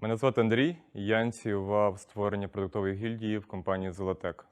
Мене звати Андрій. Я ініціював створення продуктової гільдії в компанії Золотек.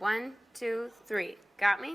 One, two, three. Got me?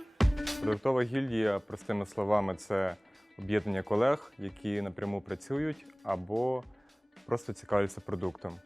Продуктова гільдія, простими словами, це об'єднання колег, які напряму працюють або просто цікавляться продуктом.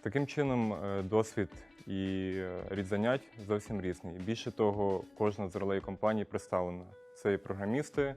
Таким чином, е, досвід і е, рід занять зовсім різний. І більше того, кожна з ролей компанії представлена. Це і програмісти,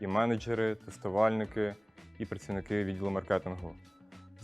і менеджери, тестувальники, і працівники відділу маркетингу.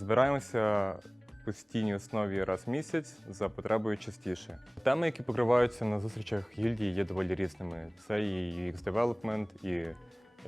Збираємося постійній основі раз в місяць за потребою частіше. Теми, які покриваються на зустрічах гільдії, є доволі різними. Це і UX Development, і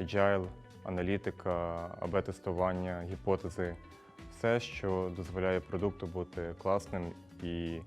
Agile, аналітика, АБ-тестування, гіпотези. Все, що дозволяє продукту бути класним і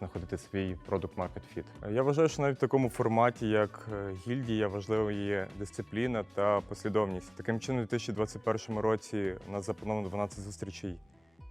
знаходити свій product market fit. Я вважаю, що навіть в такому форматі, як е, гільдія, важливою є дисципліна та послідовність. Таким чином, у 2021 році у нас заплановано 12 зустрічей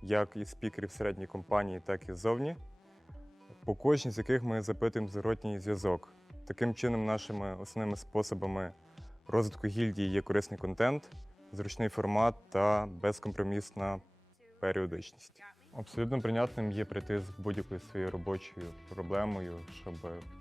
як із спікерів середньої компанії, так і ззовні, по кожній з яких ми запитуємо зворотній зв'язок. Таким чином, нашими основними способами розвитку гільдії є корисний контент, зручний формат та безкомпромісна періодичність. Абсолютно прийнятним є прийти з будь-якою своєю робочою проблемою, щоб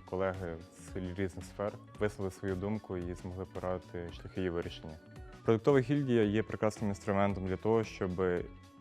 колеги з різних сфер висловили свою думку і змогли порадити шляхи її вирішення. Продуктова гільдія є прекрасним інструментом для того, щоб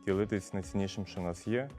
ділитись найціннішим, що в нас є,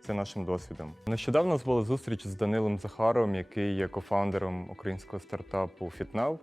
це нашим досвідом. Нещодавно у нас була зустріч з Данилом Захаровим, який є кофаундером українського стартапу FitNow.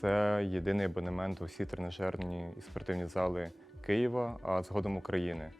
Це єдиний абонемент у всі тренажерні і спортивні зали Києва, а згодом України.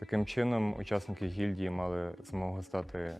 Таким чином, учасники гільдії мали змогу задати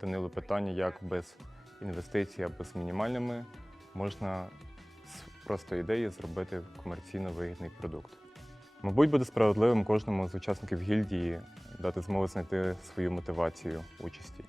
Данилу питання, як без інвестицій або з мінімальними можна з простої ідеї зробити комерційно вигідний продукт. Мабуть, буде справедливим кожному з учасників гільдії дати змогу знайти свою мотивацію участі.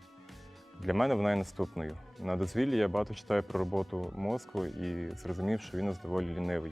Для мене вона є наступною. На дозвіллі я багато читаю про роботу мозку і зрозумів, що він нас доволі лінивий.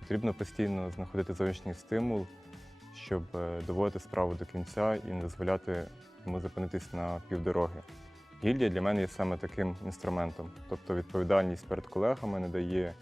Потрібно постійно знаходити зовнішній стимул, щоб е, доводити справу до кінця і не дозволяти йому зупинитись на півдороги. Гільдія для мене є саме таким інструментом, тобто відповідальність перед колегами не дає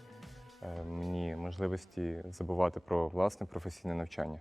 е, мені можливості забувати про власне професійне навчання.